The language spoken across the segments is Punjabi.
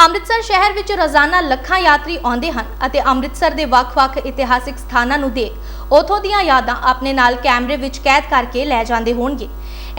ਅੰਮ੍ਰਿਤਸਰ ਸ਼ਹਿਰ ਵਿੱਚ ਰੋਜ਼ਾਨਾ ਲੱਖਾਂ ਯਾਤਰੀ ਆਉਂਦੇ ਹਨ ਅਤੇ ਅੰਮ੍ਰਿਤਸਰ ਦੇ ਵੱਖ-ਵੱਖ ਇਤਿਹਾਸਿਕ ਸਥਾਨਾਂ ਨੂੰ ਦੇਖ ਉਥੋਂ ਦੀਆਂ ਯਾਦਾਂ ਆਪਣੇ ਨਾਲ ਕੈਮਰੇ ਵਿੱਚ ਕੈਦ ਕਰਕੇ ਲੈ ਜਾਂਦੇ ਹੋਣਗੇ।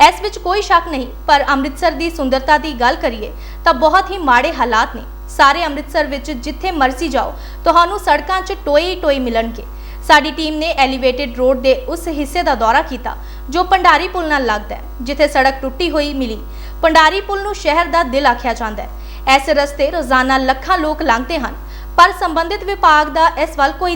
ਇਸ ਵਿੱਚ ਕੋਈ ਸ਼ੱਕ ਨਹੀਂ, ਪਰ ਅੰਮ੍ਰਿਤਸਰ ਦੀ ਸੁੰਦਰਤਾ ਦੀ ਗੱਲ ਕਰੀਏ ਤਾਂ ਬਹੁਤ ਹੀ ਮਾੜੇ ਹਾਲਾਤ ਨੇ। ਸਾਰੇ ਅੰਮ੍ਰਿਤਸਰ ਵਿੱਚ ਜਿੱਥੇ ਮਰਜ਼ੀ ਜਾਓ, ਤੁਹਾਨੂੰ ਸੜਕਾਂ 'ਚ ਟੋਏ ਹੀ ਟੋਏ ਮਿਲਣਗੇ। ਸਾਡੀ ਟੀਮ ਨੇ ਐਲੀਵੇਟਿਡ ਰੋਡ ਦੇ ਉਸ ਹਿੱਸੇ ਦਾ ਦੌਰਾ ਕੀਤਾ, ਜੋ ਪੰਡਾਰੀ ਪੁਲ ਨਾਲ ਲੱਗਦਾ ਹੈ, ਜਿੱਥੇ ਸੜਕ ਟੁੱਟੀ ਹੋਈ ਮਿਲੀ। ਪੰਡਾਰੀ ਪੁਲ ਨੂੰ ਸ਼ਹਿਰ ਦਾ ਦਿਲ ਆਖਿਆ ਜਾਂਦਾ ਹੈ। ਇਸ ਰਸਤੇ ਰੋਜ਼ਾਨਾ ਲੱਖਾਂ ਲੋਕ ਲੰਘਦੇ ਹਨ, ਪਰ ਸੰਬੰਧਿਤ ਵਿਭਾਗ ਦਾ ਇਸ ਵੱਲ ਕੋਈ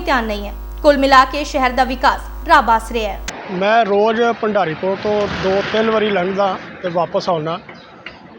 ਧਿਆਨ ਨਹੀਂ ਹੈ। ਕੁੱਲ ਮਿਲਾ ਕੇ ਸ਼ਹਿਰ ਦਾ ਵਿਕਾਸ ਰੱਬ ਆਸਰੇ ਹੈ। ਮੈਂ ਰੋਜ਼ ਭੰਡਾਰੀਪੁਰ ਤੋਂ ਦੋ ਤਿੰਨ ਵਾਰੀ ਲੰਘਦਾ ਤੇ ਵਾਪਸ ਆਉਣਾ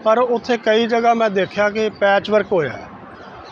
ਪਰ ਉੱਥੇ ਕਈ ਜਗ੍ਹਾ ਮੈਂ ਦੇਖਿਆ ਕਿ ਪੈਚ ਵਰਕ ਹੋਇਆ ਹੈ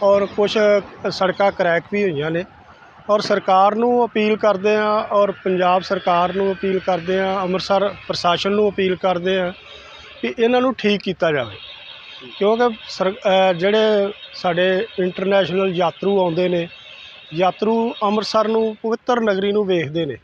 ਔਰ ਕੁਝ ਸੜਕਾਂ ਕਰੈਕ ਵੀ ਹੋਈਆਂ ਨੇ ਔਰ ਸਰਕਾਰ ਨੂੰ ਅਪੀਲ ਕਰਦੇ ਆ ਔਰ ਪੰਜਾਬ ਸਰਕਾਰ ਨੂੰ ਅਪੀਲ ਕਰਦੇ ਆ ਅੰਮ੍ਰਿਤਸਰ ਪ੍ਰਸ਼ਾਸਨ ਨੂੰ ਅਪੀਲ ਕਰਦੇ ਆ ਕਿ ਇਹਨਾਂ ਨੂੰ ਠੀਕ ਕੀਤਾ ਜਾਵੇ। ਕਿਉਂਕਿ ਸਰ ਅ, ਜਿਹੜੇ ਸਾਡੇ ਇੰਟਰਨੈਸ਼ਨਲ ਯਾਤਰੂ ਆਉਂਦੇ ਨੇ ਯਾਤਰੂ ਅੰਮ੍ਰਿਤਸਰ ਨੂੰ ਪਵਿੱਤਰ ਨਗਰੀ ਨੂੰ ਵੇਖਦੇ ਨੇ।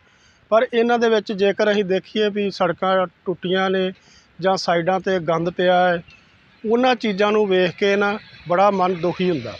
ਪਰ ਇਹਨਾਂ ਦੇ ਵਿੱਚ ਜੇਕਰ ਅਸੀਂ ਦੇਖੀਏ ਵੀ ਸੜਕਾਂ ਟੁੱਟੀਆਂ ਨੇ ਜਾਂ ਸਾਈਡਾਂ ਤੇ ਗੰਦ ਪਿਆ ਹੈ ਉਹਨਾਂ ਚੀਜ਼ਾਂ ਨੂੰ ਵੇਖ ਕੇ ਨਾ ਬੜਾ ਮਨ ਦੁਖੀ ਹੁੰਦਾ।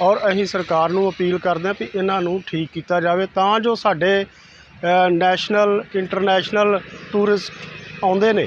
ਔਰ ਅਸੀਂ ਸਰਕਾਰ ਨੂੰ ਅਪੀਲ ਕਰਦੇ ਹਾਂ ਵੀ ਇਹਨਾਂ ਨੂੰ ਠੀਕ ਕੀਤਾ ਜਾਵੇ ਤਾਂ ਜੋ ਸਾਡੇ ਅ, ਨੈਸ਼ਨਲ ਇੰਟਰਨੈਸ਼ਨਲ ਟੂਰਿਸਟ ਆਉਂਦੇ ਨੇ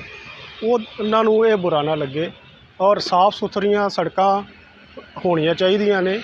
ਉਹ ਉਹਨਾਂ ਨੂੰ ਇਹ ਬੁਰਾ ਨਾ ਲੱਗੇ। ਔਰ ਸਾਫ਼ ਸੁਥਰੀਆਂ ਸੜਕਾਂ ਹੋਣੀਆਂ ਚਾਹੀਦੀਆਂ ਨੇ।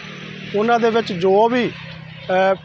ਉਹਨਾਂ ਦੇ ਵਿੱਚ ਜੋ ਵੀ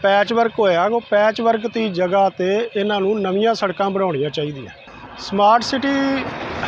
ਪੈਚ ਵਰਕ ਹੋਇਆ, ਉਹ ਪੈਚ ਵਰਕ ਦੀ ਜਗ੍ਹਾ ਤੇ ਇਹਨਾਂ ਨੂੰ ਨਵੀਆਂ ਸੜਕਾਂ ਬਣਾਉਣੀਆਂ ਚਾਹੀਦੀਆਂ। ਸਮਾਰਟ ਸਿਟੀ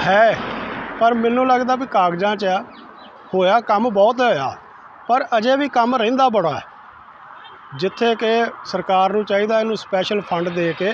ਹੈ, ਪਰ ਮੈਨੂੰ ਲੱਗਦਾ ਵੀ ਕਾਗਜ਼ਾਂ 'ਚ ਆ। ਹੋਇਆ, ਕੰਮ ਬਹੁਤ ਹੋਇਆ, ਪਰ ਅਜੇ ਵੀ ਕੰਮ ਰਹਿੰਦਾ ਬੜਾ ਹੈ। ਜਿੱਥੇ ਕਿ ਸਰਕਾਰ ਨੂੰ ਚਾਹੀਦਾ ਇਹਨੂੰ ਸਪੈਸ਼ਲ ਫੰਡ ਦੇ ਕੇ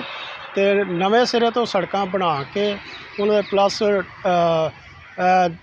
ਤੇ ਨਵੇਂ ਸਿਰੇ ਤੋਂ ਸੜਕਾਂ ਬਣਾ ਕੇ ਉਹਨਾਂ ਦੇ ਪਲੱਸ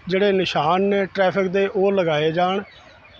ਜਿਹੜੇ ਨਿਸ਼ਾਨ ਨੇ ਟ੍ਰੈਫਿਕ ਦੇ, ਉਹ ਲਗਾਏ ਜਾਣ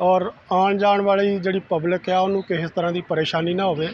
ਔਰ ਆਉਣ ਜਾਣ ਵਾਲੀ ਜਿਹੜੀ ਪਬਲਿਕ ਆ, ਉਹਨੂੰ ਕਿਸੇ ਤਰ੍ਹਾਂ ਦੀ ਪਰੇਸ਼ਾਨੀ ਨਾ ਹੋਵੇ।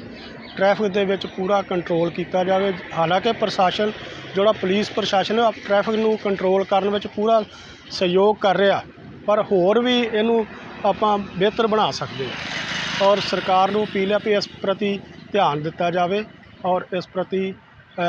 ਟ੍ਰੈਫਿਕ ਦੇ ਵਿੱਚ ਪੂਰਾ ਕੰਟਰੋਲ ਕੀਤਾ ਜਾਵੇ। ਹਾਲਾਂਕਿ ਪ੍ਰਸ਼ਾਸਨ, ਜਿਹੜਾ ਪੁਲਿਸ ਪ੍ਰਸ਼ਾਸਨ ਹੈ ਟ੍ਰੈਫਿਕ ਨੂੰ ਕੰਟਰੋਲ ਕਰਨ ਵਿੱਚ ਪੂਰਾ ਸਹਿਯੋਗ ਕਰ ਰਿਹਾ। ਪਰ ਹੋਰ ਵੀ ਇਹਨੂੰ ਆਪਾਂ ਬਿਹਤਰ ਬਣਾ ਸਕਦੇ ਹਾਂ ਔਰ ਸਰਕਾਰ ਨੂੰ ਅਪੀਲ ਹੈ ਵੀ ਇਸ ਪ੍ਰਤੀ ਧਿਆਨ ਦਿੱਤਾ ਜਾਵੇ ਔਰ ਇਸ ਪ੍ਰਤੀ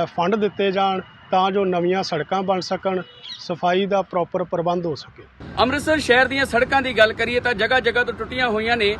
ਫੰਡ ਦਿੱਤੇ ਜਾਣ। ਤਾਂ ਜੋ ਨਵੀਆਂ ਸੜਕਾਂ ਬਣ ਸਕਣ, ਸਫ਼ਾਈ ਦਾ ਪ੍ਰੋਪਰ ਪ੍ਰਬੰਧ ਹੋ ਸਕੇ। ਅੰਮ੍ਰਿਤਸਰ ਸ਼ਹਿਰ ਦੀਆਂ ਸੜਕਾਂ ਦੀ ਗੱਲ ਕਰੀਏ ਤਾਂ ਜਗ੍ਹਾ ਜਗ੍ਹਾ ਤੋਂ ਟੁੱਟੀਆਂ ਹੋਈਆਂ ਨੇ,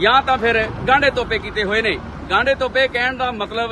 ਜਾਂ ਤਾਂ ਫਿਰ ਗਾਂਡੇ ਤੋਪੇ ਕੀਤੇ ਹੋਏ ਨੇ। ਗਾਂਡੇ ਤੋਪੇ ਕਹਿਣ ਦਾ ਮਤਲਬ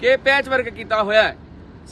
ਕਿ ਪੈਚ ਵਰਕ ਕੀਤਾ ਹੋਇਆ ਹੈ।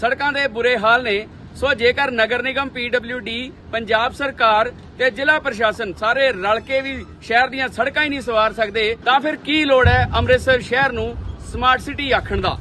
ਸੜਕਾਂ ਦੇ ਬੁਰੇ ਹਾਲ ਨੇ। ਸੋ ਜੇਕਰ ਨਗਰ ਨਿਗਮ PWD ਪੰਜਾਬ ਸਰਕਾਰ ਤੇ ਜ਼ਿਲ੍ਹਾ ਪ੍ਰਸ਼ਾਸਨ ਸਾਰੇ ਰਲ ਕੇ ਵੀ ਸ਼ਹਿਰ ਦੀਆਂ ਸੜਕਾਂ ਹੀ ਨਹੀਂ ਸਵਾਰ ਸਕਦੇ, ਤਾਂ ਫਿਰ ਕੀ ਲੋੜ ਹੈ ਅੰਮ੍ਰਿਤਸਰ ਸ਼ਹਿਰ ਨੂੰ ਸਮਾਰਟ ਸਿਟੀ ਆਖਣ ਦਾ?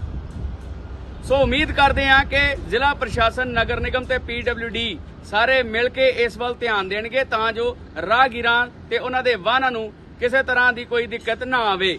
ਸੋ ਉਮੀਦ ਕਰਦੇ ਹਾਂ ਕਿ ਜ਼ਿਲ੍ਹਾ ਪ੍ਰਸ਼ਾਸਨ, ਨਗਰ ਨਿਗਮ ਤੇ PWD ਸਾਰੇ ਮਿਲ ਕੇ ਇਸ ਵੱਲ ਧਿਆਨ ਦੇਣਗੇ ਤਾਂ ਜੋ ਰਾਹਗੀਰਾਂ ਤੇ ਉਹਨਾਂ ਦੇ ਵਾਹਨਾਂ ਨੂੰ ਕਿਸੇ ਤਰ੍ਹਾਂ ਦੀ ਕੋਈ ਦਿੱਕਤ ਨਾ ਆਵੇ।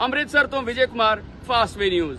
ਅੰਮ੍ਰਿਤਸਰ ਤੋਂ ਵਿਜੇ ਕੁਮਾਰ ਫਾਸਟਵੇ ਨਿਊਜ਼।